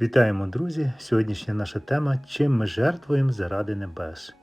Вітаємо, друзі! Сьогоднішня наша тема Чим ми жертвуємо заради небес.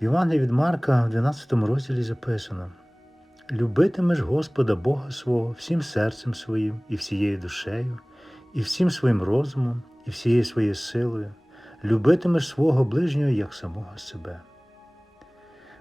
В Євангелії від Марка в 12 розділі записано: Любитимеш Господа Бога свого всім серцем своїм, і всією душею, і всім своїм розумом, і всією своєю силою, любитимеш свого ближнього як самого себе.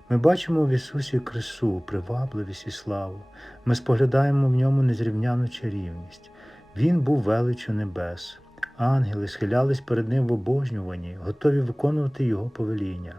Ми бачимо в Ісусі красу, привабливість і славу. Ми споглядаємо в ньому незрівняну чарівність. Він був величу небес. Ангели схилялись перед ним в обожнюванні, готові виконувати Його повеління.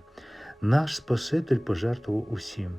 Наш Спаситель пожертвував усім.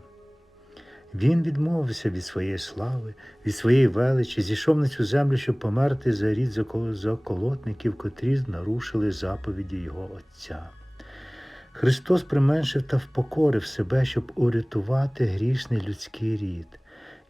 Він відмовився від своєї слави, від своєї величі, зійшов на цю землю, щоб померти за рід закол- заколотників, котрі нарушили заповіді Його Отця. Христос применшив та впокорив себе, щоб урятувати грішний людський рід.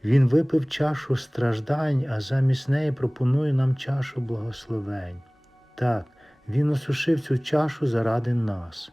Він випив чашу страждань, а замість неї пропонує нам чашу благословень. Так, Він осушив цю чашу заради нас.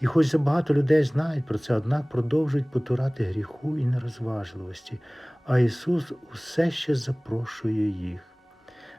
І хоч забагато людей знають про це, однак продовжують потурати гріху і нерозважливості, а Ісус усе ще запрошує їх.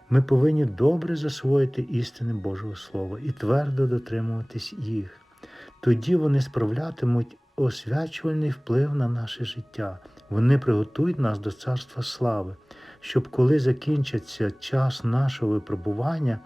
Ми повинні добре засвоїти істини Божого Слова і твердо дотримуватись їх. Тоді вони справлятимуть освячувальний вплив на наше життя. Вони приготують нас до царства слави, щоб коли закінчиться час нашого випробування,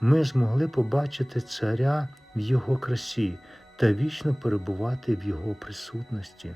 ми змогли побачити царя в його красі та вічно перебувати в його присутності.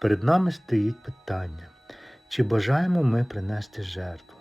Перед нами стоїть питання, чи бажаємо ми принести жертву.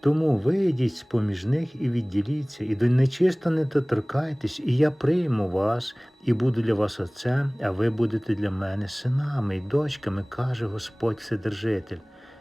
Тому вийдіть з поміж них і відділіться, і до нечисто не доторкайтесь, і я прийму вас, і буду для вас отцем, а ви будете для мене синами і дочками, каже Господь Вседержитель,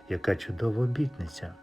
яка чудова обітниця.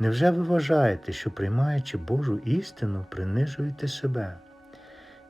Невже ви вважаєте, що приймаючи Божу істину, принижуєте себе?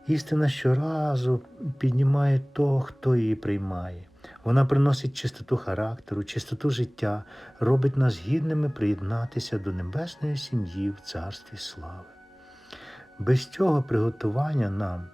Істина щоразу піднімає того, хто її приймає. Вона приносить чистоту характеру, чистоту життя, робить нас гідними приєднатися до небесної сім'ї в царстві слави. Без цього приготування нам,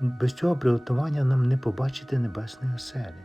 без цього приготування нам не побачити небесної оселі.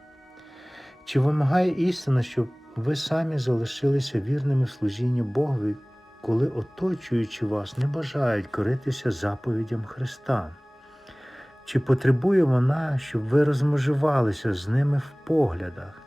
Чи вимагає істина, щоб ви самі залишилися вірними в служінні Богові, коли оточуючи вас не бажають коритися заповідям Христа? Чи потребує вона, щоб ви розмежувалися з ними в поглядах?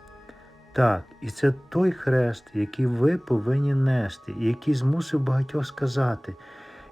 Так, і це той хрест, який ви повинні нести, і який змусив багатьох сказати: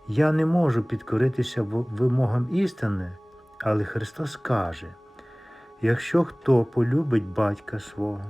Я не можу підкоритися вимогам істини, але Христос каже: якщо хто полюбить батька свого,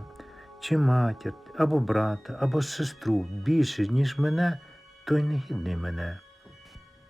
чи матір, або брата, або сестру більше, ніж мене, той не гідний мене.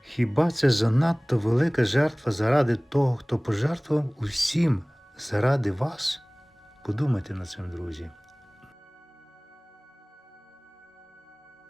Хіба це занадто велика жертва заради того, хто пожертвував усім заради вас? Подумайте над цим, друзі.